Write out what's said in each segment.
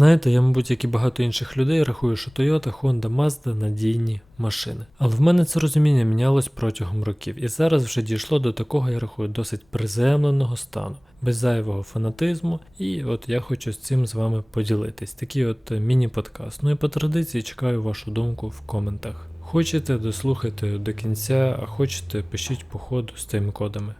Знаєте, я, мабуть, як і багато інших людей, рахую, що Toyota, Honda, Mazda надійні машини. Але в мене це розуміння мінялось протягом років, і зараз вже дійшло до такого, я рахую, досить приземленого стану, без зайвого фанатизму. І от я хочу з цим з вами поділитись. Такий от міні-подкаст. Ну і по традиції чекаю вашу думку в коментах. Хочете, дослухайте до кінця, а хочете, пишіть по ходу з тими кодами.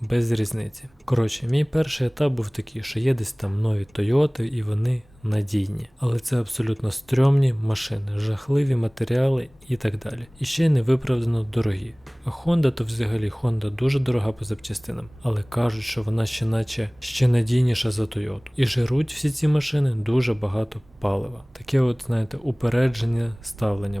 Без різниці. Коротше, мій перший етап був такий, що є десь там нові Тойоти і вони надійні. Але це абсолютно стрьомні машини, жахливі матеріали і так далі. І ще й невиправдано дорогі. А Honda то взагалі Honda дуже дорога по запчастинам, але кажуть, що вона ще наче ще надійніша за Toyota. І жируть всі ці машини дуже багато палива. Таке от, знаєте, упередження ставлення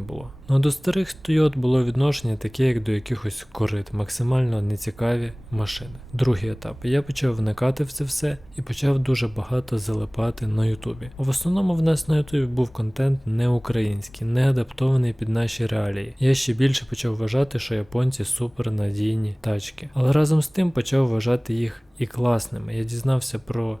було. Ну а до старих Toyota було відношення таке, як до якихось корит, максимально нецікаві машини. Другий етап. Я почав вникати в це все і почав дуже багато залипати на Ютубі. В основному в нас на Ютубі був контент не український, не адаптований під наші реалії. Я ще більше почав вважати, що японці супернадійні тачки. Але разом з тим почав вважати їх і класними. Я дізнався про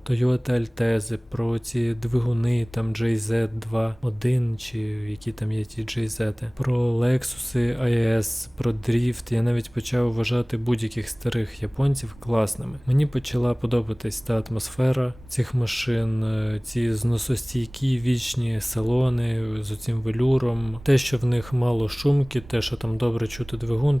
Toyota Altezzi, про ці двигуни, там JZ2.1 чи які там є ті JZ, про Lexus AES, про Drift. Я навіть почав вважати будь-яких старих японців класними. Мені почала подобатись та атмосфера цих машин, е, ці зносостійкі вічні салони з цим велюром, те, що в них мало шумки, те, що там добре чути двигун,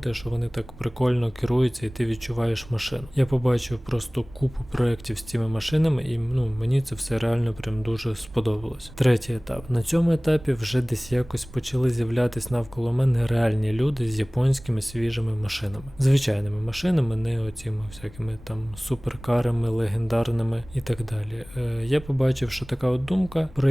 те, що вони так прикольно керуються, і ти відчуваєш машину. Я побачив просто купу проєктів з цими машинами, і ну, мені це все реально прям дуже сподобалось. Третій етап. На цьому етапі вже десь якось почали з'являтись навколо мене реальні люди з японськими свіжими машинами. Звичайними машинами, не оціми всякими там суперкарами, легендарними і так далі. Е, я побачив, що така от думка про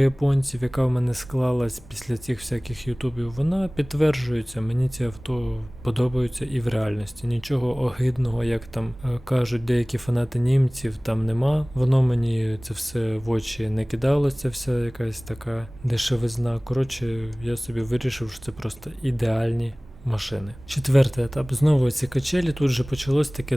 японців, яка в мене склалась після цих всяких ютубів, вона підтверджується. Мені ці авто подобаються і в реальності. Нічого огидного, як там е, кажуть деякі фанати німців, там нема. Воно мені це все в очі не кидалося, вся якась така дешевизна. Коротше, я собі вирішив, що це просто ідеальні машини. Четвертий етап. Знову ці качелі. Тут же почалось таке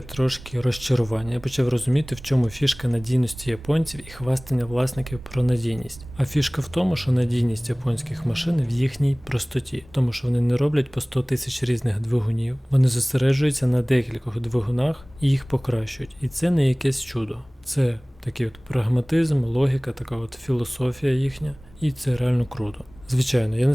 трошки розчарування. Я почав розуміти, в чому фішка надійності японців і хвастання власників про надійність. А фішка в тому, що надійність японських машин в їхній простоті, тому що вони не роблять по 100 тисяч різних двигунів, вони зосереджуються на декількох двигунах і їх покращують. І це не якесь чудо. Це такий от прагматизм, логіка, така от філософія їхня, і це реально круто. Звичайно, я не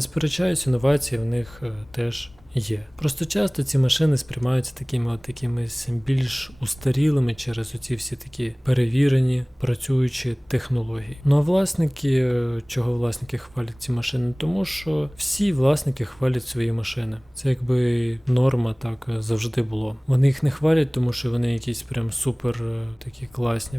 сперечаюсь, інновації в них е, теж є. Просто часто ці машини сприймаються такими от якимись більш устарілими через оці всі такі перевірені, працюючі технології. Ну а власники, чого власники хвалять ці машини? Тому що всі власники хвалять свої машини. Це якби норма так завжди було. Вони їх не хвалять, тому що вони якісь прям супер е, такі класні.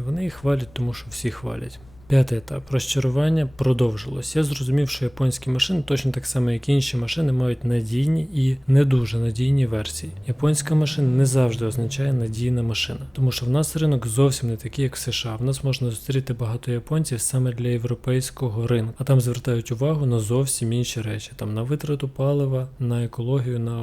Вони їх хвалять, тому що всі хвалять. П'ятий етап розчарування продовжилось. Я зрозумів, що японські машини, точно так само, як інші машини, мають надійні і не дуже надійні версії. Японська машина не завжди означає надійна машина, тому що в нас ринок зовсім не такий, як в США. В нас можна зустріти багато японців саме для європейського ринку, а там звертають увагу на зовсім інші речі, там на витрату палива, на екологію, на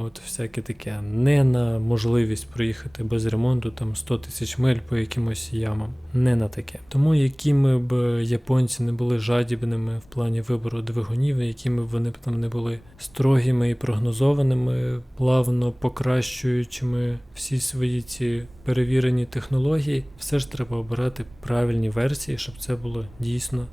от всяке таке, не на можливість проїхати без ремонту там 100 тисяч миль по якимось ямам. Не на таке. Тому якими б японці не були жадібними в плані вибору двигунів, якими б вони там не були строгими і прогнозованими, плавно покращуючими всі свої ці перевірені технології, все ж треба обирати правильні версії, щоб це було дійсно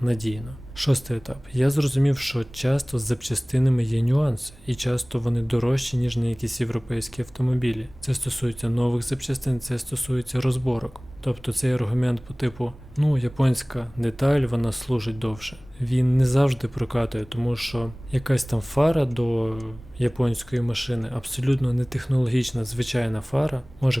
надійно. Шостий етап. Я зрозумів, що часто з запчастинами є нюанси, і часто вони дорожчі, ніж на якісь європейські автомобілі. Це стосується нових запчастин, це стосується розборок. Тобто цей аргумент по типу, ну, японська деталь, вона служить довше. Він не завжди прокатує, тому що якась там фара до японської машини абсолютно не технологічна звичайна фара може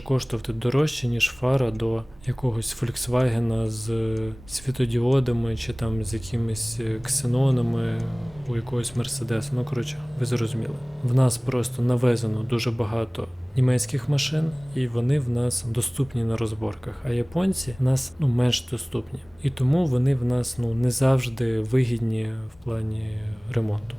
коштувати дорожче, ніж фара до якогось Volkswagen з світодіодами чи там з якимись ксенонами у якогось Mercedes. Ну коротше, ви зрозуміли. В нас просто навезено дуже багато німецьких машин, і вони в нас доступні на розборках. А японці в нас ну менш доступні. І тому вони в нас ну не завжди вигідні в плані ремонту.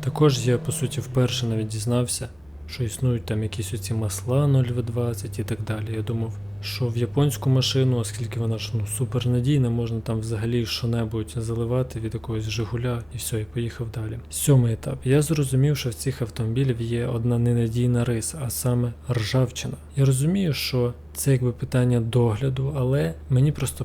Також я по суті вперше навіть дізнався, що існують там якісь оці масла 0В20 і так далі. Я думав, що в японську машину, оскільки вона ж ну супернадійна, можна там взагалі що-небудь заливати від якогось Жигуля і все, і поїхав далі. Сьомий етап. Я зрозумів, що в цих автомобілів є одна ненадійна риса, а саме ржавчина. Я розумію, що це якби питання догляду, але мені просто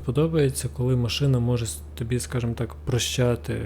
подобається, коли машина може тобі, скажімо так, прощати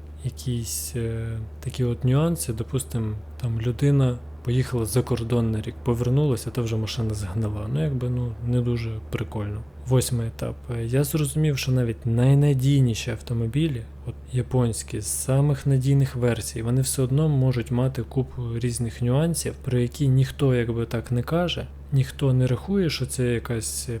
якісь е, такі от нюанси. Допустим, там людина поїхала за кордон на рік, повернулася, та вже машина згнила. Ну, якби ну не дуже прикольно. Восьмий етап. Е, Я зрозумів, що навіть найнадійніші автомобілі, от японські, з самих надійних версій, вони все одно можуть мати купу різних нюансів, про які ніхто якби так не каже. Ніхто не рахує, що це якась е,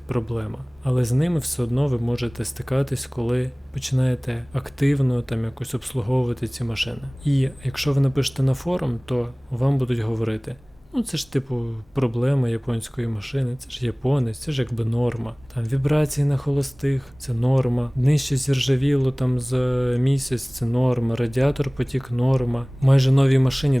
проблема, але з ними все одно ви можете стикатись, коли починаєте активно там якось обслуговувати ці машини. І якщо ви напишете на форум, то вам будуть говорити. Ну, це ж типу проблема японської машини, це ж японець, це ж якби норма. Там вібрації на холостих, це норма. Нижче зіржавіло там за місяць, це норма. Радіатор потік норма. Майже новій машині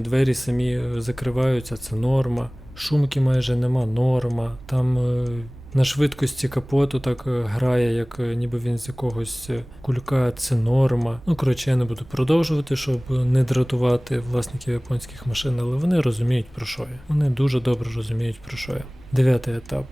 двері самі е, закриваються, це норма. Шумки майже нема, норма. Там е, на швидкості капоту так е, грає, як е, ніби він з якогось кулька, це норма. Ну, коротше, я не буду продовжувати, щоб не дратувати власників японських машин, але вони розуміють про що я. Вони дуже добре розуміють про що я. Дев'ятий етап.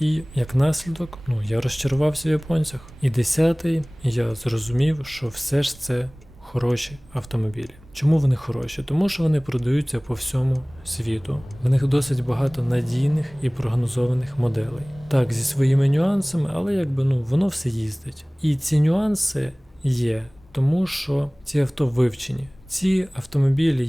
І як наслідок, ну я розчарувався в японцях. І десятий я зрозумів, що все ж це хороші автомобілі. Чому вони хороші? Тому що вони продаються по всьому світу. В них досить багато надійних і прогнозованих моделей. Так, зі своїми нюансами, але якби ну воно все їздить. І ці нюанси є, тому що ці авто вивчені. Ці автомобілі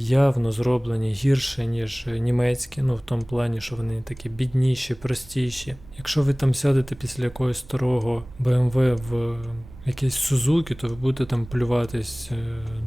явно зроблені гірше, ніж німецькі, ну в тому плані, що вони такі бідніші, простіші. Якщо ви там сядете після якогось старого BMW в якийсь Suzuki, то ви будете там плюватись е,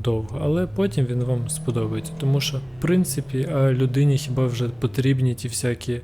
довго, але потім він вам сподобається. Тому що, в принципі, а людині хіба вже потрібні ті всякі е,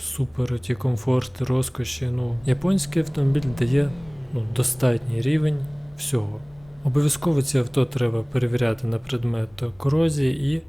супер ті комфорти, розкоші. Ну, японський автомобіль дає ну, достатній рівень всього. Обов'язково ці авто треба перевіряти на предмет корозії і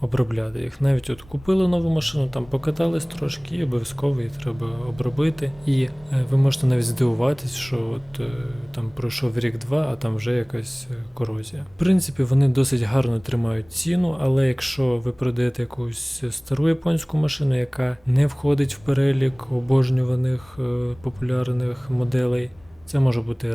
обробляти їх. Навіть от купили нову машину, там покатались трошки, і обов'язково її треба обробити. І е, ви можете навіть здивуватись, що от е, там пройшов рік-два, а там вже якась е, корозія. В принципі, вони досить гарно тримають ціну, але якщо ви продаєте якусь стару японську машину, яка не входить в перелік обожнюваних популярних моделей, це може бути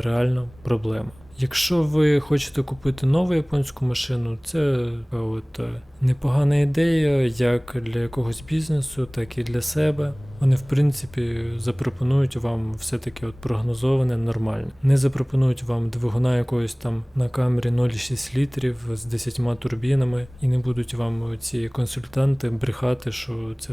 реально проблема. Якщо ви хочете купити нову японську машину, це от е, непогана ідея як для якогось бізнесу, так і для себе. Вони в принципі запропонують вам все-таки от прогнозоване нормальне. Не запропонують вам двигуна якогось там на камері 0,6 літрів з 10 турбінами, і не будуть вам ці консультанти брехати, що це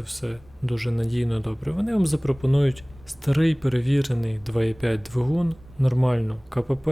все дуже надійно добре. Вони вам запропонують старий перевірений 2,5 двигун, нормальну КПП.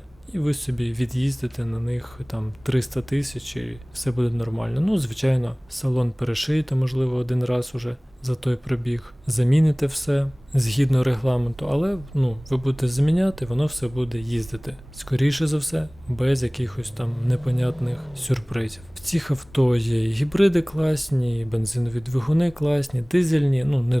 І ви собі від'їздите на них там 300 тисяч і все буде нормально. Ну, звичайно, салон перешиєте, можливо, один раз уже за той пробіг. Заміните все згідно регламенту, але ну, ви будете заміняти, воно все буде їздити. Скоріше за все, без якихось там непонятних сюрпризів. В цих авто є і гібриди класні, і бензинові двигуни класні, дизельні, ну не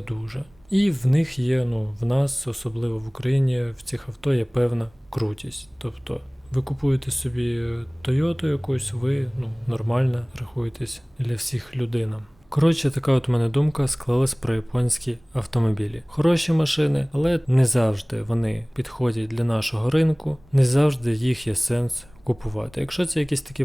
дуже. І в них є, ну, в нас, особливо в Україні, в цих авто є певна крутість. Тобто ви купуєте собі Тойоту якусь, ви ну, нормально рахуєтесь для всіх людина. Коротше, така от мене думка склалась про японські автомобілі. Хороші машини, але не завжди вони підходять для нашого ринку, не завжди їх є сенс купувати. Якщо це якісь такі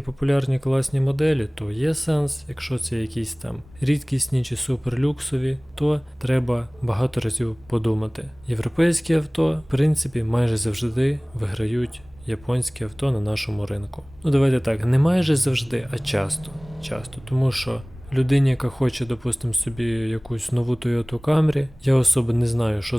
популярні класні моделі, то є сенс. Якщо це якісь там рідкісні чи суперлюксові, то треба багато разів подумати. Європейські авто, в принципі, майже завжди виграють японські авто на нашому ринку. Ну давайте так, не майже завжди, а часто. Часто, тому що. Людині, яка хоче, допустимо, собі якусь нову Toyota Camry, я особо не знаю, що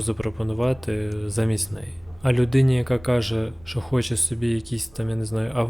запропонувати замість неї. А людині, яка каже, що хоче собі якийсь там, я не знаю,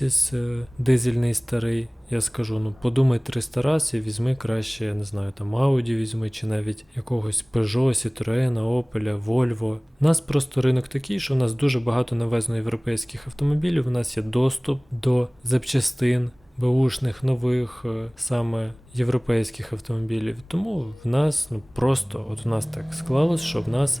е, дизельний старий, я скажу, ну подумай 300 раз і візьми краще, я не знаю, там Audi візьми, чи навіть якогось Peugeot, Citroën, Opel, Volvo. У нас просто ринок такий, що у нас дуже багато навезено європейських автомобілів, у нас є доступ до запчастин беушних нових е, саме європейських автомобілів. Тому в нас ну просто от у нас так склалось, що в нас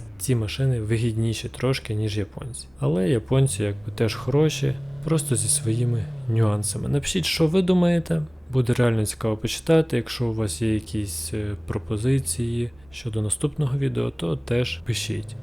ці машини вигідніші трошки, ніж японці. Але японці якби теж хороші, просто зі своїми нюансами. Напишіть, що ви думаєте. Буде реально цікаво почитати. Якщо у вас є якісь е, пропозиції щодо наступного відео, то теж пишіть.